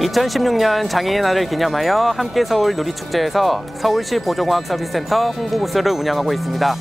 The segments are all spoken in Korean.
2016년 장애인 날을 기념하여 함께 서울 놀이축제에서 서울시 보조공학 서비스센터 홍보 부스를 운영하고 있습니다.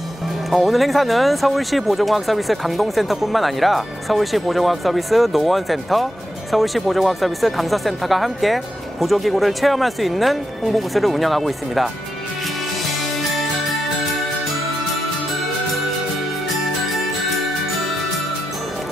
어, 오늘 행사는 서울시 보조공학 서비스 강동센터뿐만 아니라 서울시 보조공학 서비스 노원센터, 서울시 보조공학 서비스 강서센터가 함께 보조기구를 체험할 수 있는 홍보 부스를 운영하고 있습니다.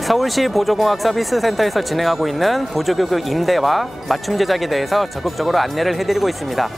서울시 보조공학 서비스 센터에서 진행하고 있는 보조기구 임대와 맞춤 제작에 대해서 적극적으로 안내를 해드리고 있습니다.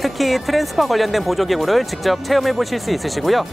특히 transfer 관련된 보조기구를 직접 체험해 보실 수 있으시고요.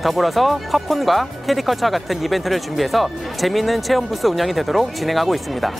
더불어서 팝콘과 캐리커처 같은 이벤트를 준비해서 재미있는 체험 부스 운영이 되도록 진행하고 있습니다.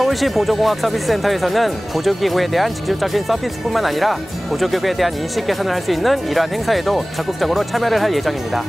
서울시 보조공학 서비스센터에서는 보조기구에 대한 직접적인 서비스뿐만 아니라 보조기구에 대한 인식 개선을 할 수 있는 이러한 행사에도 적극적으로 참여를 할 예정입니다.